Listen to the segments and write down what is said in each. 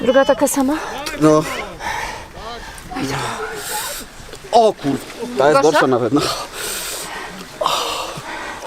Druga taka sama? No. O kur... Ta jest Gorsza? nawet, no.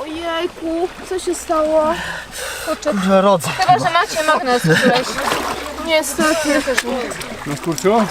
Ojejku, co się stało? Kurczę, Rodzę. chyba, że macie magnes któreś. Niestety. Ja też nie. No skurczyło?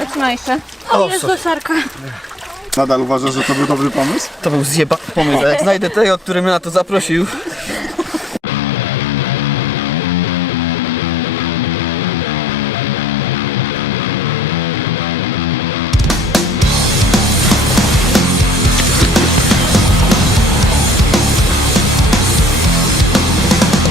Jak ma jeszcze? O, jest gosarka. Nadal uważasz, że to był dobry pomysł? To był zjeba pomysł. A Jak znajdę tego, który mnie na to zaprosił.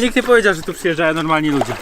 Ale nikt nie powiedział, że tu przyjeżdżają normalni ludzie.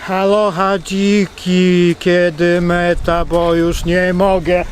Halo hadziki, kiedy meta, bo już nie mogę.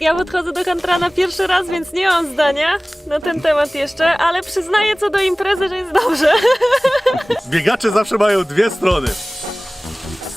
Ja podchodzę do Kantrana pierwszy raz, więc nie mam zdania na ten temat jeszcze, ale przyznaję co do imprezy, że jest dobrze. Biegacze zawsze mają dwie strony.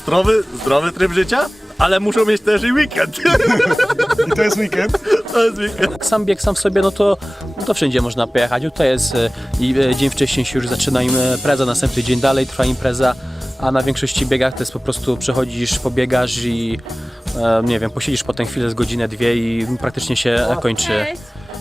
Zdrowy, zdrowy tryb życia, ale muszą mieć też i weekend. I to jest weekend. To jest weekend. sam bieg sam w sobie, no to, no to wszędzie można pojechać. Tutaj jest e, i e, dzień wcześniej się już zaczyna impreza, następny dzień dalej trwa impreza, a na większości biegach to jest po prostu przechodzisz, pobiegasz i e, nie wiem, posiedzisz potem chwilę z godzinę, dwie i praktycznie się e, kończy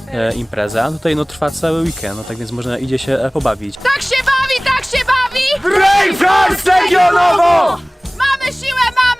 e, impreza. A tutaj no trwa cały weekend, no tak więc można idzie się e, pobawić. Tak się bawi, tak się bawi! Breakfast regionowo! Mamy siłę, mamy!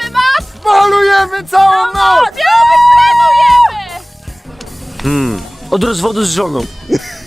Malujemy całą noc! Trenujemy! Od rozwodu z żoną.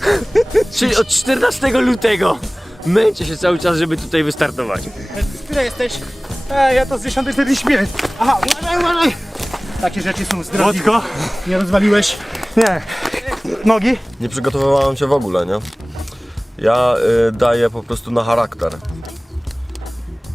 Czyli od 14 lutego. Męczę się cały czas, żeby tutaj wystartować. Które jesteś? E, ja to z 10.45. Aha, uważaj, uważaj! Takie rzeczy są zdrowe. Nie rozwaliłeś? Nie. Nogi? Nie przygotowywałem się w ogóle, nie? Ja y, daję po prostu na charakter.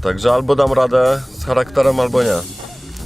Także albo dam radę z charakterem, albo nie.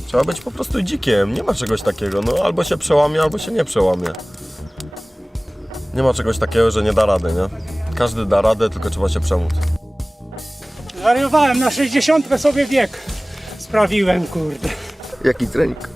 Trzeba być po prostu dzikiem, nie ma czegoś takiego. No albo się przełamie, albo się nie przełamie. Nie ma czegoś takiego, że nie da rady, nie? Każdy da radę, tylko trzeba się przemóc. Zwariowałem, na 60 sobie wiek. Sprawiłem, kurde. Jaki trening?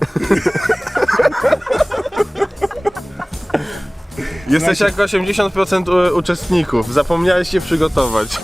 Jesteś jak 80% u- uczestników. Zapomniałeś się przygotować.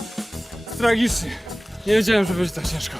Tragicznie. Nie wiedziałem, że będzie tak ciężko.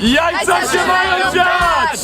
Jajca się mają dziać!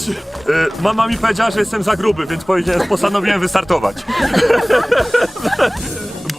Y, mama mi powiedziała, że jestem za gruby, więc powiedziałem, postanowiłem wystartować.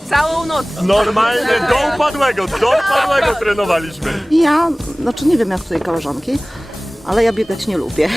Całą noc. Normalnie do upadłego, do upadłego trenowaliśmy. Ja, znaczy nie wiem jak tutaj koleżanki, ale ja biegać nie lubię.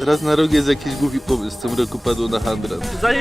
Raz na rok jest jakiś głupi pomysł, w tym roku padło na handrę.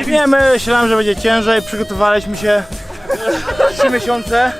Nie myślałem, że będzie ciężej. Przygotowaliśmy się 3 miesiące.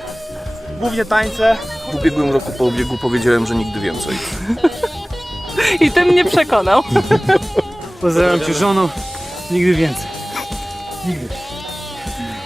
Głównie tańce. W ubiegłym roku po biegu powiedziałem, że nigdy więcej. I ten mnie przekonał. Pozdrawiam cię żoną. Nigdy więcej.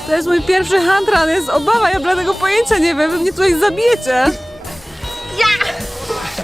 To jest mój pierwszy handran, jest obawa, ja bladego pojęcia nie wiem, wy mnie tutaj zabijecie.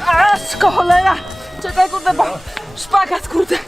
A, z cholera! Czekaj, kurde, bo szpagat, kurde,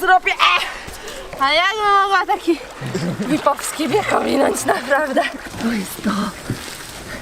zrobię. E! A jak mogła taki wipowski bieg owinąć, naprawdę? To jest to.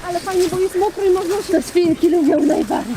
Ale fajnie, bo jest mokry i można się... Te świnki lubią najbardziej.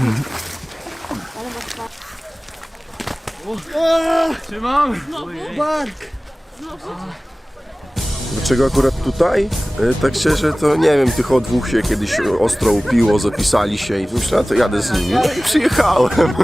Dlaczego akurat tutaj? Y, Tak szczerze to nie wiem, tych odwóch się kiedyś ostro upiło, zapisali się i myślałem, to jadę z nimi. No i przyjechałem.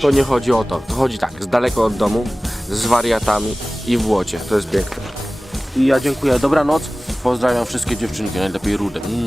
To nie chodzi o to. To chodzi tak, z daleko od domu, z wariatami i w błocie. To jest piękne. I ja dziękuję. Dobranoc. Pozdrawiam wszystkie dziewczynki, najlepiej rude. Mm.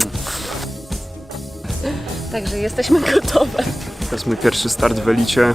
Także jesteśmy gotowe. To jest mój pierwszy start w Elicie.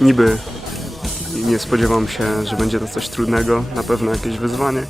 Niby nie spodziewam się, że będzie to coś trudnego, na pewno jakieś wyzwanie,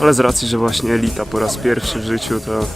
ale z racji, że właśnie Elita po raz pierwszy w życiu, to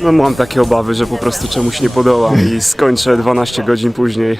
no mam takie obawy, że po prostu czemuś nie podołam i skończę 12 godzin później.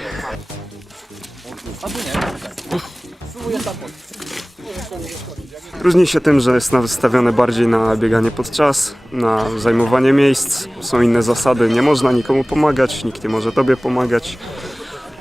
Różni się tym, że jest nastawione bardziej na bieganie pod czas, na zajmowanie miejsc. Są inne zasady, nie można nikomu pomagać, nikt nie może tobie pomagać.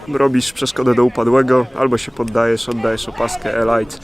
Robisz przeszkodę do upadłego, albo się poddajesz, oddajesz opaskę Elite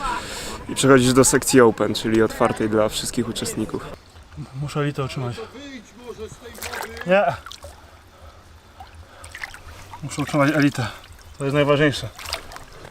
i przechodzisz do sekcji Open, czyli otwartej dla wszystkich uczestników. Muszę elitę utrzymać. Nie. Muszę utrzymać elitę. To jest najważniejsze.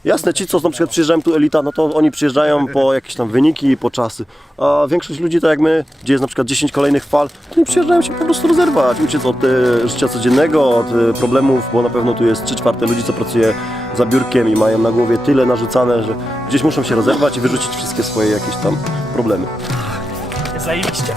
Jasne, ci co na przykład przyjeżdżają tu elita, no to oni przyjeżdżają po jakieś tam wyniki, po czasy. A większość ludzi, tak jak my, gdzie jest na przykład 10 kolejnych fal, to oni przyjeżdżają się po prostu rozerwać, uciec od e, życia codziennego, od e, problemów, bo na pewno tu jest 3 czwarte ludzi, co pracuje za biurkiem i mają na głowie tyle narzucane, że gdzieś muszą się rozerwać i wyrzucić wszystkie swoje jakieś tam problemy. Zajebiście.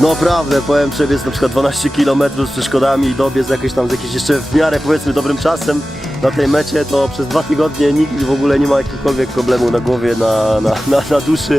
No naprawdę, powiem przebiec na przykład 12 km z przeszkodami i dobiec jakoś tam z jakimś jeszcze w miarę powiedzmy dobrym czasem na tej mecie, to przez dwa tygodnie nikt w ogóle nie ma jakiegokolwiek problemu na głowie, na, na, na, na duszy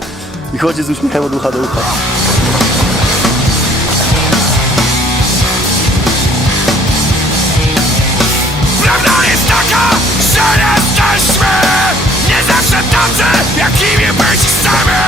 i chodzi z uśmiechem od ucha do ucha. Prawda jest taka, że jesteśmy Nie zawsze jakimi być chcemy.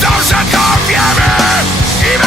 Dobrze to wiemy. I w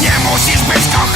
Nie musisz być kochanie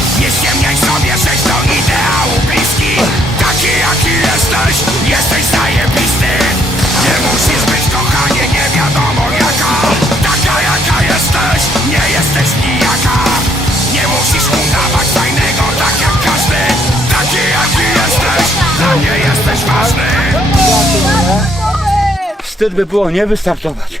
Wstyd by było nie wystartować.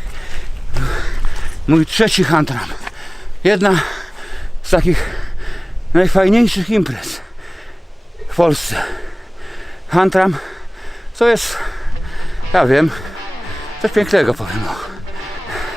Mój trzeci hantram. Jedna z takich najfajniejszych imprez w Polsce. Hantram to jest, ja wiem, coś pięknego powiem.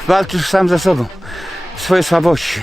Walczysz sam ze sobą, swoje słabości.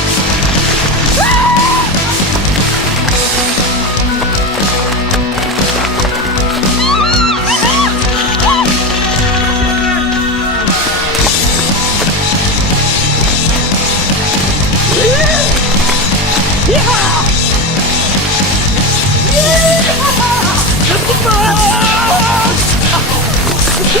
Ja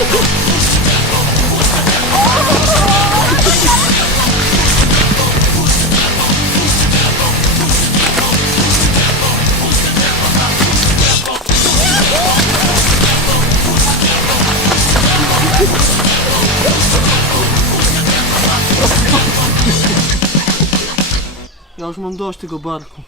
już mam dość tego barku.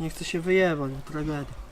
Nie chcę się wyjebać, tragedia.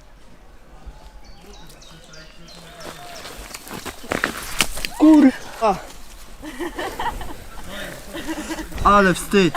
Kurwa! Ale wstyd!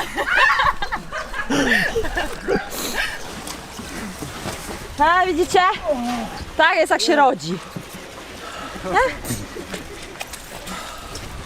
A widzicie? Tak jest jak się rodzi. E?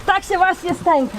Tak się właśnie stęka.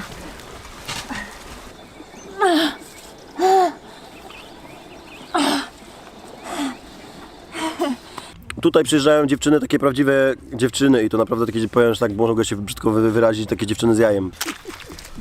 Tutaj przyjeżdżają dziewczyny, takie prawdziwe dziewczyny i to naprawdę takie, powiem, że tak mogę się brzydko wy- wyrazić, takie dziewczyny z jajem.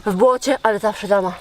W błocie, ale zawsze dama.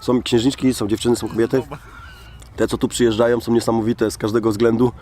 Są księżniczki, są dziewczyny, są kobiety. Te, co tu przyjeżdżają, są niesamowite z każdego względu,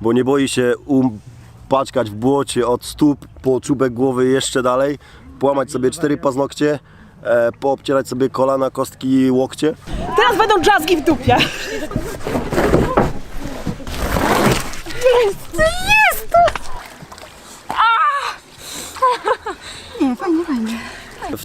bo nie boi się upaćkać w błocie od stóp po czubek głowy jeszcze dalej, połamać sobie cztery paznokcie, e, poobcierać sobie kolana, kostki, łokcie. Teraz będą jazzki w dupie.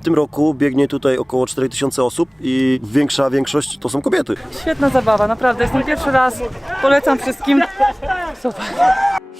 Tym roku biegnie tutaj około 4000 osób i większa większość to są kobiety. Świetna zabawa, naprawdę. Jestem pierwszy raz. Polecam wszystkim.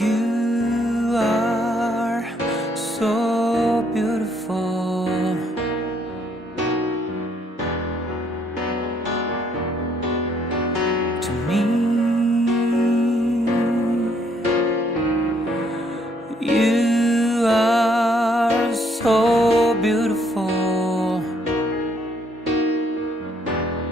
You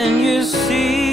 Can you see?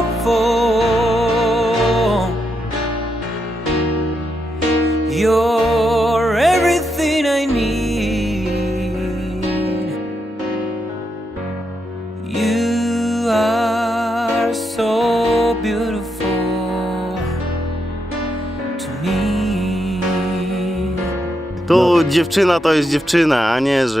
Dziewczyna to jest dziewczyna, a nie, że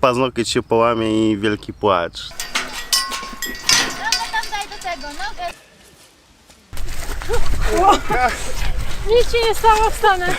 paznokieć się połamie i wielki płacz. Nic się nie stało, wstanę.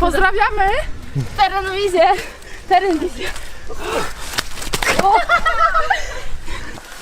Pozdrawiamy terenwizję. Terenwizję.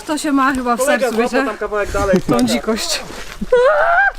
To się ma chyba w sercu, wiecie? kawałek dalej. Tą dzikość.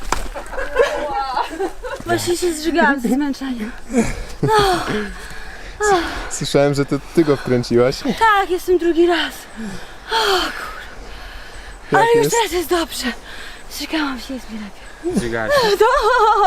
Właśnie się zżygałam ze zmęczenia. Słyszałem, że to ty go wkręciłaś. Tak, jestem drugi raz. O, kur... Ale już teraz jest dobrze. Zżygałam się, jest mi lepiej. Zżygałeś No,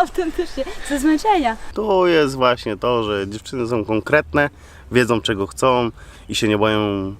autentycznie. Ze zmęczenia. To jest właśnie to, że dziewczyny są konkretne, wiedzą czego chcą i się nie boją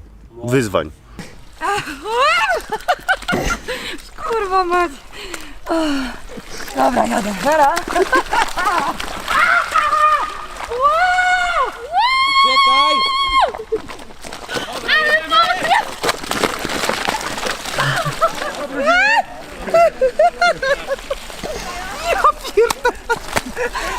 wyzwań. Kurwa mać. Dobra, jadę. Dobra. Czekaj!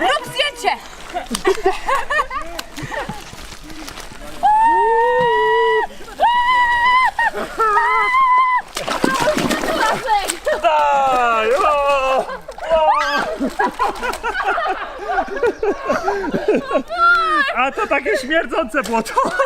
Rób zdjęcie! A to takie śmierdzące błoto.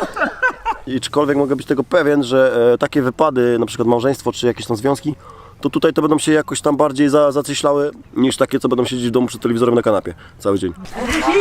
I czkolwiek mogę być tego pewien, że e, takie wypady, na przykład małżeństwo czy jakieś tam związki, to tutaj to będą się jakoś tam bardziej za, zacyślały niż takie, co będą siedzieć w domu przed telewizorem na kanapie cały dzień.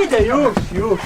Idę już, już.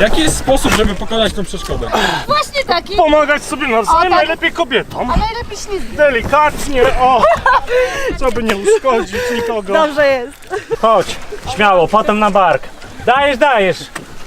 Jaki jest sposób, żeby pokonać tą przeszkodę? Właśnie taki. Pomagać sobie nawzajem, tak. najlepiej kobietom. A najlepiej ślizgi. Delikatnie, o! Co by nie uszkodzić nikogo. Dobrze jest. Chodź, śmiało, potem na bark. Dajesz, dajesz.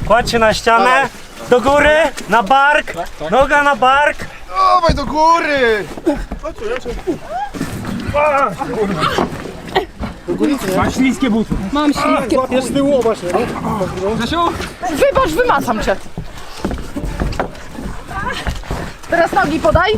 Kładź się na ścianę, do góry, na bark, noga na bark. Dawaj do góry! Masz śliskie buty. Mam śliwkę. Łapiesz z tyłu właśnie. Wybacz, wymacam cię. Teraz nogi podaj.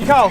Michał,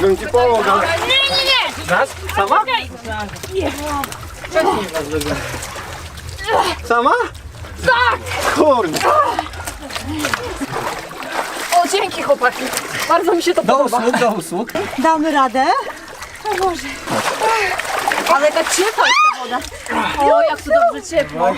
Bym ci pomogł. Nie, nie, nie. raz, sama? Sama? Tak. Kurde. O, dzięki chłopaki. Bardzo mi się to podoba. do usług. Damy radę? O Boże. Ale jaka ciepła jest ta woda. O, jak tu dobrze ciepło.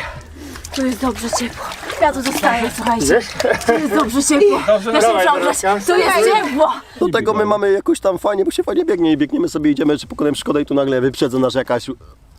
Tu jest dobrze ciepło. Ja tu zostaję, słuchajcie. Tu jest dobrze ciepło. Ja się przeobrać. Tu jest ciepło. Do tego my mamy jakoś tam fajnie, bo się fajnie biegnie i biegniemy sobie, idziemy, czy pokonujemy szkodę i tu nagle wyprzedza nas jakaś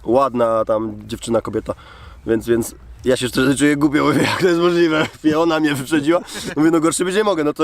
ładna tam dziewczyna, kobieta, więc, więc ja się szczerze czuję głupio, mówię, jak to jest możliwe, I ona mnie wyprzedziła, mówię, no gorszy być nie mogę, no to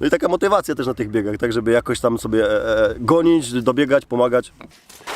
no i taka motywacja też na tych biegach, tak żeby jakoś tam sobie e, e, gonić, dobiegać, pomagać.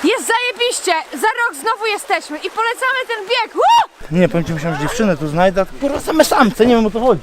Jest zajebiście. Za rok znowu jesteśmy i polecamy ten bieg. Woo! Nie, powiem ci, myślałem, że dziewczynę tu znajdę, kurwa same samce, nie wiem o co chodzi.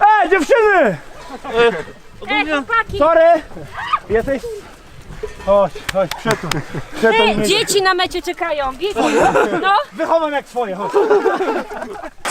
E, dziewczyny! Ej, chłopaki! Sorry! Jesteś... Chodź, chodź, przetu. Przetu Ej, dzieci na mecie czekają, wiecie? No. Wychowam jak swoje, chodź.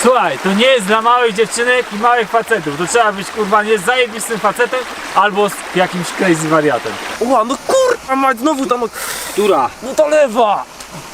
Słuchaj, to nie jest dla małych dziewczynek i małych facetów. To trzeba być kurwa nie zajebistym facetem albo z jakimś crazy wariatem. Ła, no kurwa mać, znowu tam... Która? No to lewa!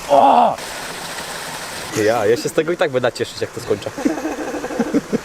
O! Ja, ja się z tego i tak będę cieszyć, jak to skończę.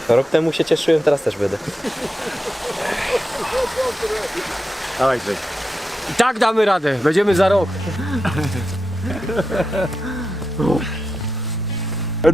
Rok temu się cieszyłem, teraz też będę. Dawaj. I tak damy radę, będziemy za rok.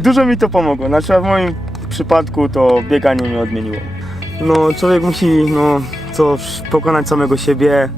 Dużo mi to pomogło, znaczy w moim przypadku to bieganie mnie odmieniło. No człowiek musi no, co, pokonać samego siebie,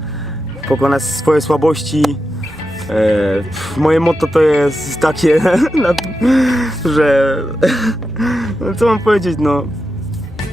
pokonać swoje słabości. E, pff, moje motto to jest takie, że no, co mam powiedzieć, no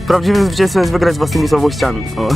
prawdziwym zwycięstwem jest wygrać z własnymi słabościami. O.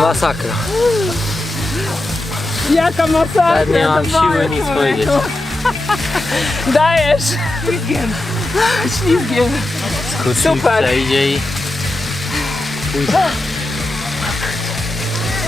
Masakra. Jaka masakra, Nie mam siły nic powiedzieć. Dajesz! Ślizgiem. Ślizgiem. Super. Przejdzie i...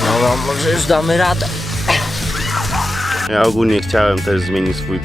No, może już damy radę. Ja ogólnie chciałem też zmienić swój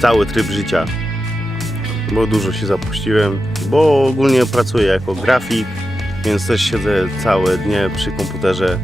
cały tryb życia, bo dużo się zapuściłem, bo ogólnie pracuję jako grafik, więc też siedzę całe dnie przy komputerze,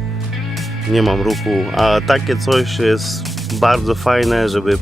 nie mam ruchu, a takie coś jest bardzo fajne, żeby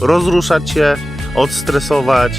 rozruszać się, odstresować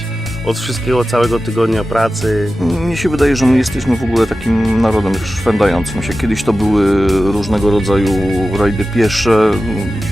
od wszystkiego całego tygodnia pracy. Mnie się wydaje, że my jesteśmy w ogóle takim narodem szwendającym się. Kiedyś to były różnego rodzaju rajdy piesze,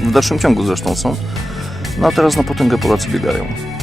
w dalszym ciągu zresztą są. No a teraz na potęgę Polacy biegają.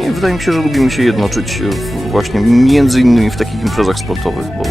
Nie, wydaje mi się, że lubimy się jednoczyć w- właśnie między innymi w takich imprezach sportowych, bo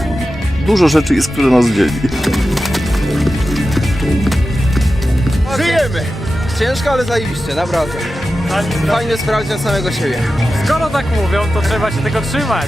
dużo rzeczy jest, które nas dzieli. Żyjemy! Ciężko, ale zajebiście, naprawdę. Fajny sprawdzian samego siebie. Skoro tak mówią, to trzeba się tego trzymać.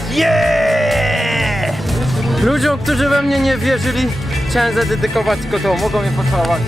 Ludziom, którzy we mnie nie wierzyli, chciałem zadedykować tylko to. Mogą mnie pocałować.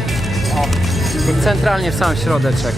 O, centralnie w sam środeczek.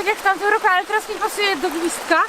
Tak jak w tamtym roku, ale teraz mi pasuje do glistka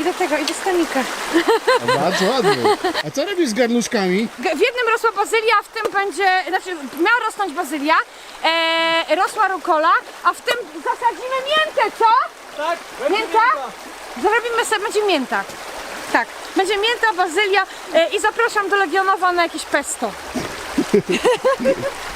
i do tego, i do stanika. Bardzo ładny. A co robisz z garnuszkami? G- W jednym rosła bazylia, w tym będzie, znaczy miała rosnąć bazylia, e, rosła rukola, a w tym zasadzimy miętę, co? Tak, mięta. Zrobimy sobie, będzie mięta. Tak, będzie mięta, bazylia e, i zapraszam do Legionowa na jakieś pesto.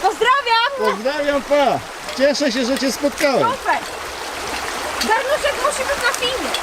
Pozdrawiam! Pozdrawiam pa! Cieszę się, że cię spotkałem. Super! Garnuszek musi być na filmie.